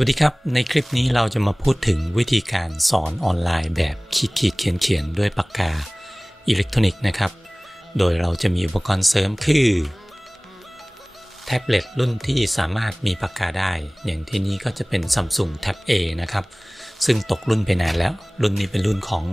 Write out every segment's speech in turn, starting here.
วัสดีครับ ในคลิปนี้เราจะมาพูดถึงวิธีการสอนออนไลน์แบบขีดขีดเขียนเขียนด้วยปากกาอิเล็กทรอนิกส์นะครับ โดยเราจะมีอุปกรณ์เสริมคือ แท็บเล็ตรุ่นที่สามารถมีปากกาได้ อย่างที่นี้ก็จะเป็น Samsung Tab A นะครับ ซึ่งตกรุ่นไปนานแล้ว รุ่นนี้เป็นรุ่นของ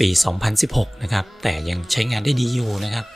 ปี 2016 นะครับ แต่ยังใช้งานได้ดีอยู่นะครับ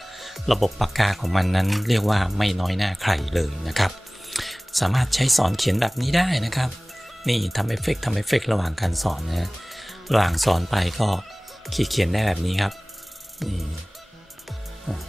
ระบบปากกาของมันนั้นเรียกว่าไม่น้อยหน้าใครเลยนะครับ สามารถใช้สอนเขียนแบบนี้ได้นะครับ นี่ทำเอฟเฟกทำเอฟเฟกระหว่างการสอนนะระหว่างสอนไปก็ขีดเขียนได้แบบนี้ครับนี่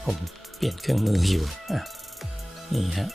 ผมเปลี่ยนเครื่องมืออยู่นี่ฮะ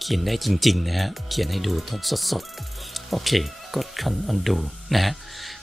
เขียนได้จริง ๆ นะฮะเขียนให้ดูตอนสดๆโอเค กดคัน undo นะฮะ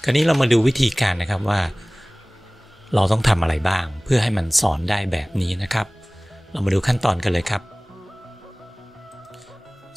คราวนี้เรามาดูวิธีการนะครับว่า เราต้องทำอะไรบ้าง เพื่อให้มันสอนได้แบบนี้นะครับ เรามาดูขั้นตอนกันเลยครับ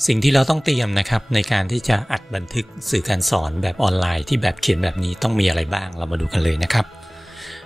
สิ่งที่เราต้องเตรียมนะครับในการที่จะอัดบันทึกสื่อการสอนแบบออนไลน์ที่แบบเขียนแบบนี้ต้องมีอะไรบ้างเรามาดูกันเลยนะครับ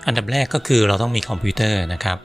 อันดับแรกก็คือเราต้องมีคอมพิวเตอร์นะครับ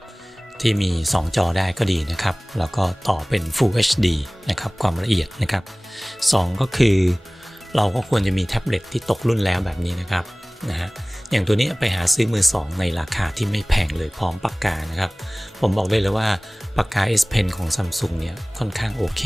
ที่มี 2 จอได้ก็ดีนะครับ แล้วก็ต่อเป็น Full HD นะครับความละเอียดนะครับ 2 ก็คือ เราก็ควรจะมีแท็บเล็ตที่ตกรุ่นแล้วแบบนี้นะครับนะฮะอย่างตัวนี้ไปหาซื้อมือ 2 ในราคาที่ไม่แพงเลยพร้อมปากกานะครับ ผมบอกได้เลยว่าปากกา S Pen ของ Samsung เนี่ยค่อนข้างโอเค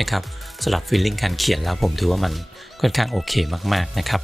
นะครับสำหรับฟีลลิ่งการเขียนแล้วผมถือว่ามันค่อนข้างโอเคมากๆนะครับ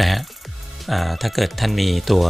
นะฮะถ้าเกิดท่านมีตัว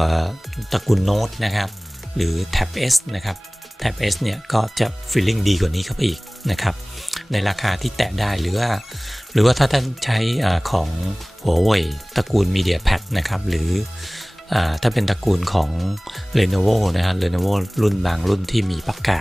ตระกูลโน้ตนะครับหรือ Tab S นะครับ Tab S เนี่ยก็จะฟีลลิ่งดีกว่านี้เข้าไปอีกนะครับในราคาที่แตะได้หรือว่า หรือว่าถ้าท่านใช้อของหัวเว่ยตระกูล MediaPad นะครับหรืออถ้าเป็นตระกูลของ Lenovo นะครับ Lenovo รุ่นบางรุ่นที่มีปากกา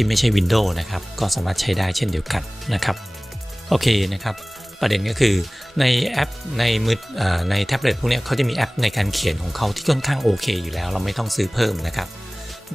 ที่ไม่ใช่ Windows นะครับ ก็สามารถใช้ได้เช่นเดียวกันนะครับ โอเคนะครับ ประเด็นก็คือในแอปในมือในแท็บเล็ตพวกนี้เขาจะมีแอปในการเขียนของเขาที่ค่อนข้างโอเคอยู่แล้ว เราไม่ต้องซื้อเพิ่มนะครับ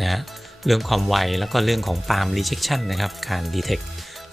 นะเรื่องความไวแล้วก็เรื่องของ palm rejection นะครับ การ detect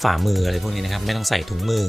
ฝ่ามืออะไรพวกนี้นะครับ ไม่ต้องใส่ถุงมือ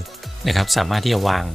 นะครับ สามารถที่จะวาง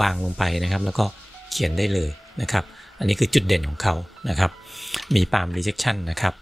วางลงไปนะครับ แล้วก็เขียนได้เลยนะครับ อันนี้คือจุดเด่นของเขานะครับ มี palm rejection นะครับ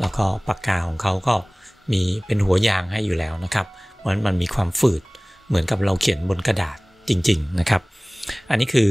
แล้วก็ปากกาของเขาก็ มีเป็นหัวยางให้อยู่แล้วนะครับเพราะฉะนั้นมันมีความฝืดเหมือนกับเราเขียนบนกระดาษจริง ๆนะครับ อันนี้คือ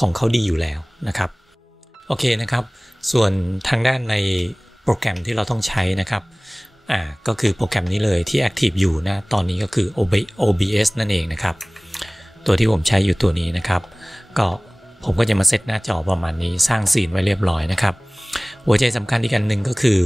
ของเขาดีอยู่แล้วนะครับโอเคนะครับ ส่วนทางด้านในโปรแกรมที่เราต้องใช้นะครับอ่าก็คือโปรแกรมนี้เลยที่ Active อยู่นะตอนนี้ก็คือ OBS นั่นเองนะครับ ตัวที่ผมใช้อยู่ตัวนี้นะครับ ก็ผมก็จะมาเซตหน้าจอประมาณนี้สร้าง scene ไว้เรียบร้อยนะครับ หัวใจสำคัญอีกอันหนึ่งก็คือ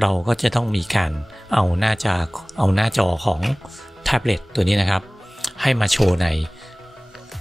เราก็จะต้องมีการเอาหน้าจอเอาหน้าจอของแท็บเล็ตตัวนี้นะครับ ให้มาโชว์ใน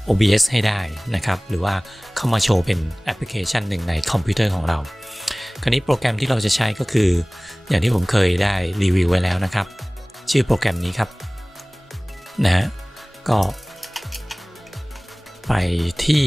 OBS ให้ได้นะครับ หรือว่าเข้ามาโชว์เป็นแอปพลิเคชันหนึ่งในคอมพิวเตอร์ของเรา คราวนี้โปรแกรมที่เราจะใช้ก็คือ อย่างที่ผมเคยได้รีวิวไว้แล้วนะครับ ชื่อโปรแกรมนี้ครับนะฮะก็ไปที่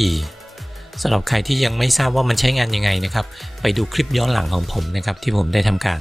สำหรับใครที่ยังไม่ทราบว่ามันใช้งานยังไงนะครับ ไปดูคลิปย้อนหลังของผมนะครับ ที่ผมได้ทำการ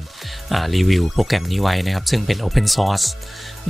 รีวิวโปรแกรมนี้ไว้นะครับ ซึ่งเป็น Open Source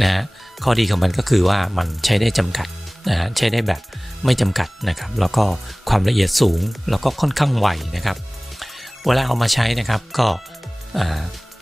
นะฮะข้อดีของมันก็คือว่ามันใช้ได้จำกัดนะฮะใช้ได้แบบไม่จำกัดนะครับ แล้วก็ความละเอียดสูงแล้วก็ค่อนข้างไวนะครับ เวลาเอามาใช้นะครับก็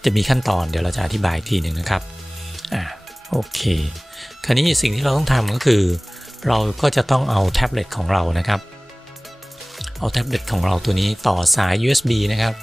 จะมีขั้นตอนเดี๋ยวเราจะอธิบายทีหนึ่งนะครับอ่าโอเค คราวนี้สิ่งที่เราต้องทำก็คือ เราก็จะต้องเอาแท็บเล็ตของเรานะครับ เอาแท็บเล็ตของเราตัวนี้ต่อสาย USB นะครับ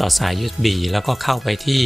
ต่อสาย USB แล้วก็เข้าไปที่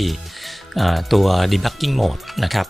ตัว debugging mode นะครับ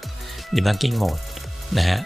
debugging mode นะฮะ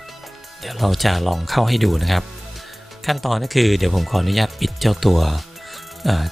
เดี๋ยวเราจะลองเข้าให้ดูนะครับ ขั้นตอนก็คือเดี๋ยวผมขออนุญาตปิดเจ้าตัว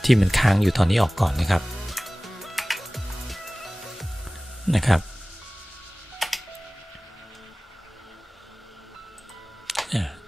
ที่มันค้างอยู่ตอนนี้ออกก่อนนะครับ นะครับ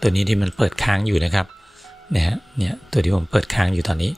ตัวนี้ที่มันเปิดค้างอยู่นะครับนะฮะเนี่ยตัวที่ผมเปิดค้างอยู่ตอนนี้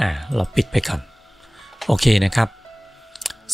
อ่าเราปิดไปก่อน โอเคนะครับ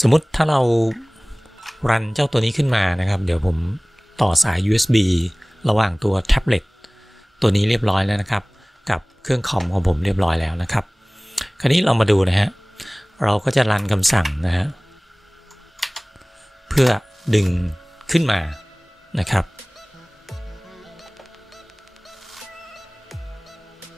สมมติถ้าเรารันเจ้าตัวนี้ขึ้นมานะครับ เดี๋ยวผมต่อสาย USB ระหว่างตัวแท็บเล็ตตัวนี้เรียบร้อยแล้วนะครับ กับเครื่องคอมของผมเรียบร้อยแล้วนะครับ คราวนี้เรามาดูนะฮะเราก็จะรันคำสั่งนะฮะเพื่อดึงขึ้นมานะครับ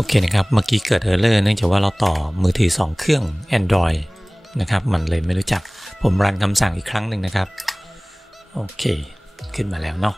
โอเคนะครับ เมื่อกี้เกิดเออร์เลอร์เนื่องจากว่าเราต่อมือถือ 2 เครื่อง Android นะครับ มันเลยไม่รู้จัก ผมรันคำสั่งอีกครั้งหนึ่งนะครับ โอเค ขึ้นมาแล้วเนาะ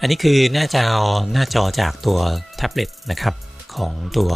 อันนี้คือหน้าจอหน้าจอจากตัวแท็บเล็ตนะครับของตัว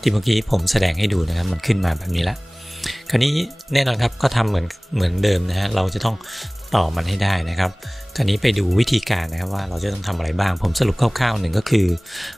ที่เมื่อกี้ผมแสดงให้ดูนะครับ มันขึ้นมาแบบนี้ละ คราวนี้แน่นอนครับก็ทำเหมือนเหมือนเดิมนะฮะ เราจะต้องต่อมันให้ได้นะครับ คราวนี้ไปดูวิธีการนะครับว่าเราจะต้องทำอะไรบ้าง ผมสรุปคร่าวๆหนึ่งก็คือ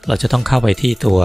เราจะต้องเข้าไปที่ตัว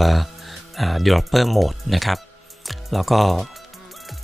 developer mode นะครับ แล้วก็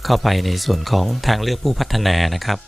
เข้าไปในส่วนของทางเลือกผู้พัฒนานะครับ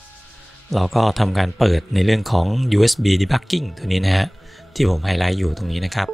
เราก็ทำการเปิดในเรื่องของ USB debugging ตัวนี้นะฮะ ที่ผมไฮไลท์อยู่ตรงนี้นะครับ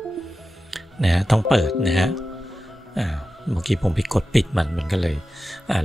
นะฮะต้องเปิดนะฮะเมื่อกี้ผมไปกดปิดมันมันก็เลย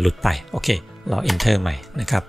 หลุดไป โอเค เรา enter ใหม่นะครับ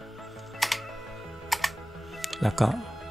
แล้วก็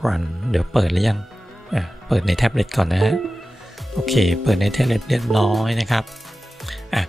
run เดี๋ยวเปิดหรือยังเปิดในแท็บเล็ตก่อนนะฮะ โอเค เปิดในแท็บเล็ตเรียบร้อยนะครับ อะ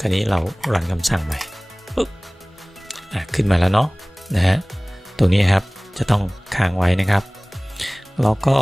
คราวนี้เรา run คำสั่งใหม่ปุ๊บอะขึ้นมาแล้วเนาะนะฮะตรงนี้ครับจะต้องค้างไว้นะครับแล้วก็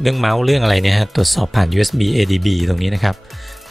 เรื่องเมาส์เรื่องอะไรเนี่ยฮะตรวจสอบผ่าน USB ADB ตรงนี้นะครับ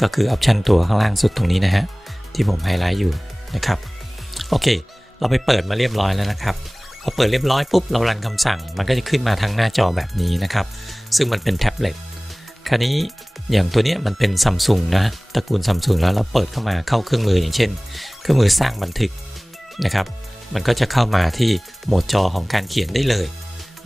ก็คือ option ตัวข้างล่างสุดตรงนี้นะฮะที่ผมไฮไลท์อยู่นะครับโอเค เราไปเปิดมาเรียบร้อยแล้วนะครับพอเปิดเรียบร้อยปุ๊บเรารันคำสั่ง มันก็จะขึ้นมาทางหน้าจอแบบนี้นะครับ ซึ่งมันเป็นแท็บเล็ตคราวนี้ อย่างตัวนี้มันเป็นซัมซุงนะตระกูลซัมซุงแล้วเราเปิดเข้ามาเข้าเครื่องมืออย่างเช่น เครื่องมือสร้างบันทึกนะครับ มันก็จะเข้ามาที่โหมดจอของการเขียนได้เลย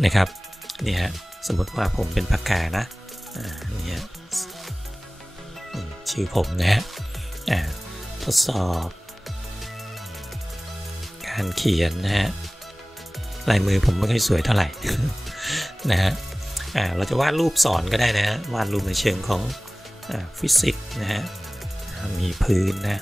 นะครับนี่ฮะสมมติว่าผมเป็นปากกานะอ่านี่ฮะชื่อผมนะฮะอ่าทดสอบ การเขียนนะฮะลายมือผมไม่ค่อยสวยเท่าไหร่นะฮะ เราจะวาดรูปสอนก็ได้นะฮะวาดรูปในเชิงของอฟิสิกส์นะฮะมีพื้นนะ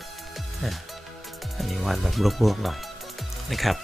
อันนี้วาดแบบรวบๆหน่อยนะครับ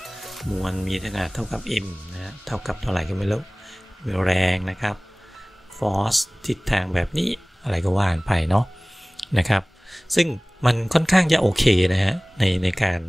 มวลมีขนาดเท่ากับ m นะฮะเท่ากับเท่าไหร่ก็ไม่รู้มีแรงนะครับ force ทิศทางแบบนี้อะไรก็ว่านไปเนาะนะครับ ซึ่งมันค่อนข้างจะโอเคนะฮะในในการ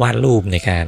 วาดรูปในการ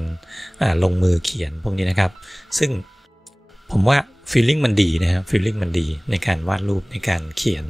ลงมือเขียนพวกนี้นะครับ ซึ่งผมว่า ฟีลลิ่งมันดีนะฮะฟีลลิ่งมันดีในการวาดรูปในการเขียน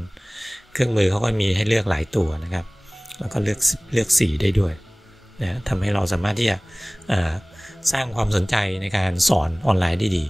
เครื่องมือเขาก็มีให้เลือกหลายตัวนะครับ แล้วก็เลือกเลือกสีได้ด้วยนะทำให้เราสามารถที่จะสร้างความสนใจในการสอนออนไลน์ได้ดี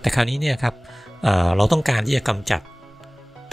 แต่คราวนี้เนี่ยครับเเราต้องการที่จะกำจัด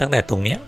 ตั้งแต่ตรงเนี้ย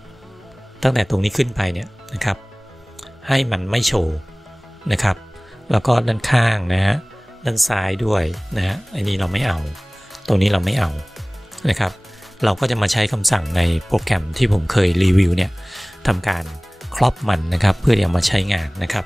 ตั้งแต่ตรงนี้ขึ้นไปเนี่ยนะครับ ให้มันไม่โชว์นะครับ แล้วก็ด้านข้างนะฮะด้านซ้ายด้วยนะฮะอันนี้เราไม่เอา ตรงนี้เราไม่เอา นะครับ เราก็จะมาใช้คำสั่งในโปรแกรมที่ผมเคยรีวิวเนี่ยทำการครอบมันนะครับ เพื่อที่จะมาใช้งานนะครับ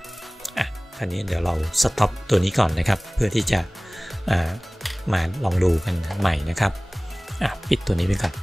อะคราวนี้เดี๋ยวเรา stop ตัวนี้ก่อนนะครับ เพื่อที่จะมาลองดูกันใหม่นะครับอะปิดตัวนี้ไปก่อน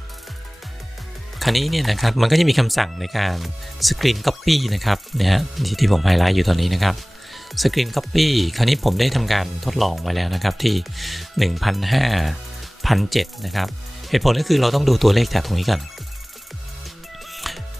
คราวนี้เนี่ยนะครับมันก็จะมีคำสั่งในการ screen copy นะครับนะฮะที่ที่ผมไฮไลท์อยู่ตอนนี้นะครับ screen copy คราวนี้ผมได้ทำการทดลองไว้แล้วนะครับที่ 1,500 1,700นะครับ เหตุผลก็คือเราต้องดูตัวเลขจากตรงนี้ก่อน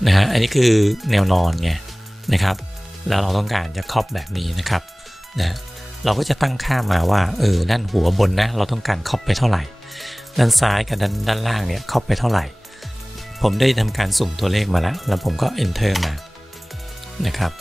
นะฮะอันนี้คือแนวนอนไงนะครับ แล้วเราต้องการจะครอบแบบนี้นะครับนะเราก็จะตั้งค่ามาว่าเออด้านหัวบนนะเราต้องการครอบไปเท่าไหร่ ด้านซ้ายกับด้านด้านล่างเนี่ยครอบไปเท่าไหร่ ผมได้ทำการสุ่มตัวเลขมาแล้ว แล้วผมก็ enter มานะครับ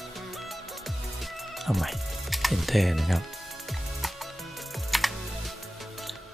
เอาใหม่ enter นะครับ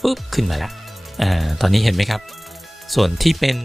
ปุ๊บขึ้นมาแล้ว อ่าตอนนี้เห็นไหมครับ ส่วนที่เป็น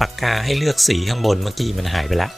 ปากกาให้เลือกสีข้างบนเมื่อกี้มันหายไปแล้ว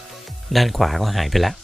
ด้านขวาก็หายไปแล้ว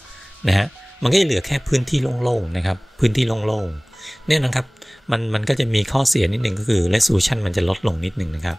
นะฮะมันก็จะเหลือแค่พื้นที่โล่งๆนะครับ พื้นที่โล่งๆเนี่ยนะครับมันมันก็จะมีข้อเสียนิดหนึ่งก็คือ resolution มันจะลดลงนิดหนึ่งนะครับ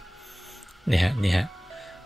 เนี่ยฮะเนี่ยฮะ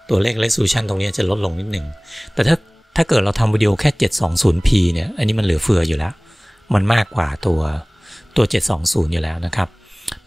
ตัวเลข resolution ตรงนี้จะลดลงนิดหนึ่งแต่ถ้าถ้าเกิดเราทำวิดีโอแค่ 720p เนี่ยอันนี้มันเหลือเฟืออยู่แล้ว มันมากกว่าตัวตัว 720 อยู่แล้วนะครับ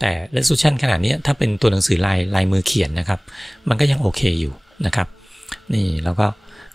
แต่ resolution ขนาดนี้ถ้าเป็นตัวหนังสือลายลายมือเขียนนะครับ มันก็ยังโอเคอยู่นะครับ นี่เราก็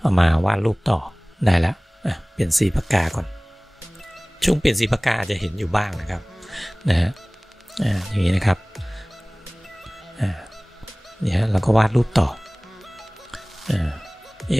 เอามาวาดรูปต่อได้แล้วเปลี่ยนสีปากกาก่อน ช่วงเปลี่ยนสีปากกาจะเห็นอยู่บ้างนะครับนะฮะอย่างนี้นะครับนี่ฮะเราก็วาดรูปต่อ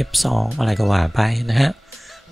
F2 อะไรก็ว่าไปนะฮะ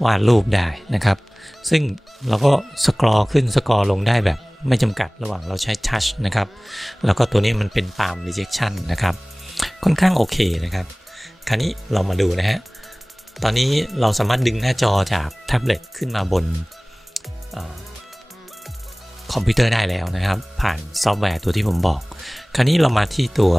วาดรูปได้นะครับ ซึ่งเราก็สกรอขึ้นสกรอลงได้แบบ ไม่จำกัดระหว่างเราใช้ touch นะครับ แล้วก็ตัวนี้มันเป็น palm rejection นะครับ ค่อนข้างโอเคนะครับ คราวนี้เรามาดูนะฮะ ตอนนี้เราสามารถดึงหน้าจอจากแท็บเล็ตขึ้นมาบนคอมพิวเตอร์ได้แล้วนะครับ ผ่านซอฟต์แวร์ตัวที่ผมบอก คราวนี้เรามาที่ตัว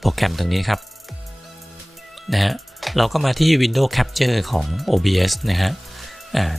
โปรแกรมตรงนี้ครับนะฮะเราก็มาที่ Windows Capture ของ OBS นะฮะ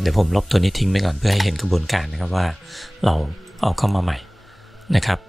เดี๋ยวผมลบตัวนี้ทิ้งไปก่อนเพื่อให้เห็นกระบวนการนะครับว่าเราเอาเข้ามาใหม่นะครับ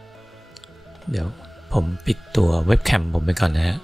เดี๋ยวผมปิดตัวเว็บแคมผมไปก่อนนะฮะ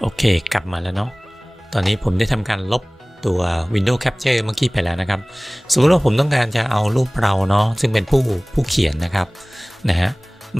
โอเค กลับมาแล้วเนาะ ตอนนี้ผมได้ทำการลบตัว Windows Capture เมื่อกี้ไปแล้วนะครับ สมมติว่าผมต้องการจะเอารูปเราเนาะซึ่งเป็นผู้ผู้เขียนนะครับนะฮะ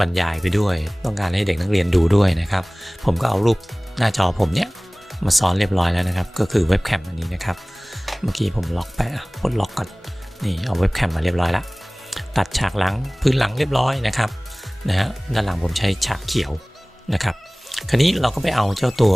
บรรยายไปด้วย ต้องการให้เด็กนักเรียนดูด้วยนะครับ ผมก็เอารูปหน้าจอผมเนี้ยมาซ้อนเรียบร้อยแล้วนะครับ ก็คือเว็บแคมอันนี้นะครับ เมื่อกี้ผมล็อกไปปลดล็อกก่อนนี่เอาเว็บแคมมาเรียบร้อยแล้วตัดฉากหลังพื้นหลังเรียบร้อยนะครับนะฮะด้านหลังผมใช้ฉากเขียวนะครับ คราวนี้เราก็ไปเอาเจ้าตัว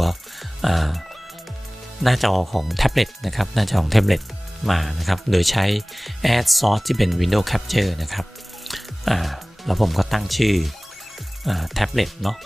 หน้าจอของแท็บเล็ตนะครับหน้าจอของแท็บเล็ตมานะครับ โดยใช้ add source ที่เป็น Windows Capture นะครับ แล้วผมก็ตั้งชื่อแท็บเล็ตเนาะ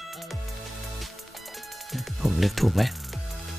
ผมเลือกถูกไหม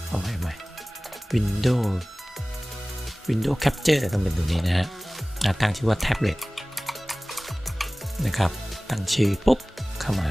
เอาใหม่ใหม่ Windows Windows Capture ต้องเป็นตัวนี้นะฮะตั้งชื่อว่าแท็บเล็ตนะครับ ตั้งชื่อปุ๊บเข้ามา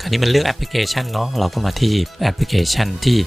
คราวนี้มันเลือกแอปพลิเคชันเนาะเราก็มาที่แอปพลิเคชันที่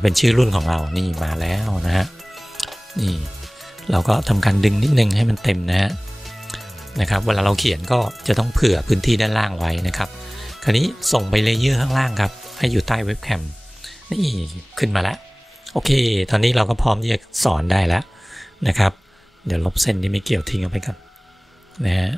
เป็นชื่อรุ่นของเรานี่มาแล้วนะฮะนี่เราก็ทำการดึงนิดนึงให้มันเต็มนะฮะ นะครับเวลาเราเขียนก็จะต้องเผื่อพื้นที่ด้านล่างไว้นะครับ คราวนี้ส่งไป layer ข้างล่างครับ ให้อยู่ใต้เว็บแคมนี่ขึ้นมาแล้ว โอเค ตอนนี้เราก็พร้อมที่จะสอนได้แล้วนะครับ เดี๋ยวลบเส้นที่ไม่เกี่ยวทิ้งเอาไปก่อนนะฮะ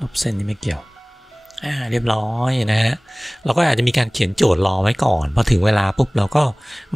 ลบเส้นที่ไม่เกี่ยวอ่าเรียบร้อยนะฮะเราก็อาจจะมีการเขียนโจทย์รอไว้ก่อนพอถึงเวลาปุ๊บเราก็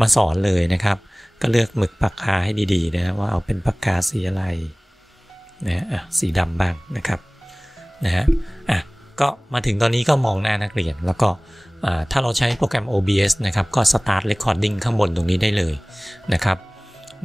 มาสอนเลยนะครับ ก็เลือกหมึกปากกาให้ดีๆนะว่าเอาเป็นปากกาสีอะไร นะะสีดำบ้างนะครับนะฮะอะก็มาถึงตอนนี้ก็มองหน้านักเรียน แล้วก็ถ้าเราใช้โปรแกรม OBS นะครับก็ start recording ข้างบนตรงนี้ได้เลยนะครับ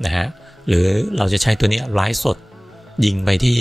นะฮะหรือเราจะใช้ตัวนี้ไลฟ์สดยิงไปที่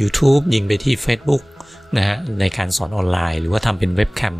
YouTube ยิงไปที่ Facebook นะฮะในการสอนออนไลน์ หรือว่าทำเป็นเว็บแคม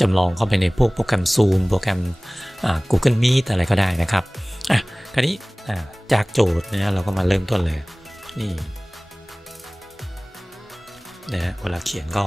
จำลองเข้าไปในพวกโปรแกรม Zoom โปรแกรม Google Meet อะไรก็ได้นะครับอะคราวนี้จากโจทย์นะเราก็มาเริ่มต้นเลยนี่ นะฮะเวลาเขียนก็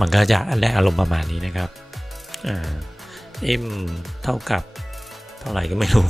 มันก็จะได้อารมณ์ประมาณนี้นะครับเอ่า m เท่ากับเท่าไหร่ก็ไม่รู้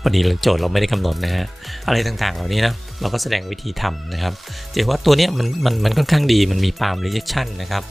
พอดีโจทย์เราไม่ได้กำหนดนะฮะอะไรต่างๆ เหล่านี้นะเราก็แสดงวิธีทำนะครับจะว่าตัวนี้มันมันมันค่อนข้างดีมันมีปาล์มรีเจคชั่นนะครับ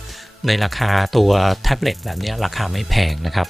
ในราคาตัวแท็บเล็ตแบบนี้ราคาไม่แพงนะครับ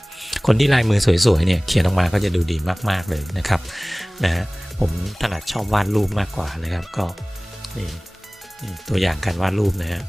คนที่ลายมือสวยๆเนี่ยเขียนออกมาก็จะดูดีมากๆเลยนะครับนะฮะผมถนัดชอบวาดรูปมากกว่านะครับก็นี่ ตัวอย่างการวาดรูปนะฮะ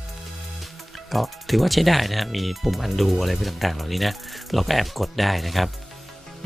ก็ถือว่าใช้ได้นะมีปุ่มอันดูอะไรไปต่างๆ เหล่านี้นะเราก็แอบกดได้นะครับ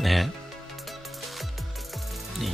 นะฮะนี่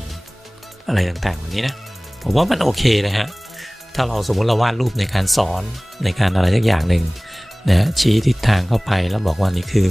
อะไรต่างๆเหล่านี้นะผมว่ามันโอเคนะฮะถ้าเราสมมติเราวาดรูปในการสอนในการอะไรสักอย่างหนึ่งนะชี้ทิศทางเข้าไปแล้วบอกว่านี่คือ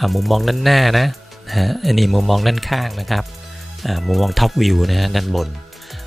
อมุมมองด้านหน้านะฮะอันนี้มุมมองด้านข้างนะครับมุมมองท็อปวิวนะฮะด้านบน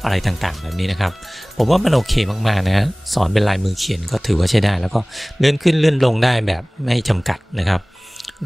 อะไรต่างๆ แบบนี้นะครับ ผมว่ามันโอเคมากๆนะสอนเป็นลายมือเขียนก็ถือว่าใช้ได้ แล้วก็เลื่อนขึ้นเลื่อนลงได้แบบไม่จำกัดนะครับ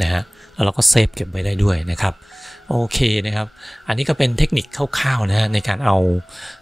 นะฮะแล้วเราก็เซฟเก็บไว้ได้ด้วยนะครับโอเคนะครับ อันนี้ก็เป็นเทคนิคคร่าวๆนะฮะในการเอา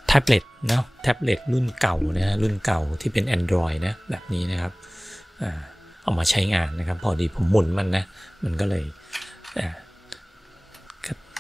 แท็บเล็ตนะแท็บเล็ตรุ่นเก่านะฮะรุ่นเก่าที่เป็น Android นะแบบนี้นะครับเอามาใช้งานนะครับ พอดีผมหมุนมันนะมันก็เลย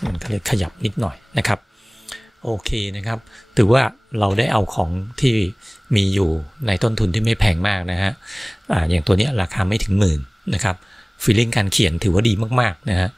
มันก็เลยขยับนิดหน่อยนะครับ โอเคนะครับ ถือว่าเราได้เอาของที่มีอยู่ในต้นทุนที่ไม่แพงมากนะฮะออย่างตัวนี้ราคาไม่ถึงหมื่นนะครับ feeling การเขียนถือว่าดีมากๆนะฮะ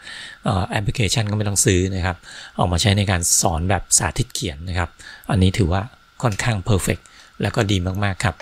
แอปพลิเคชันก็ไม่ต้องซื้อนะครับ เอามาใช้ในการสอนแบบสาธิตเขียนนะครับ อันนี้ถือว่าค่อนข้าง perfect แล้วก็ดีมากๆครับ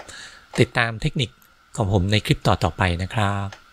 ติดตามเทคนิคของผมในคลิปต่อๆไปนะครับ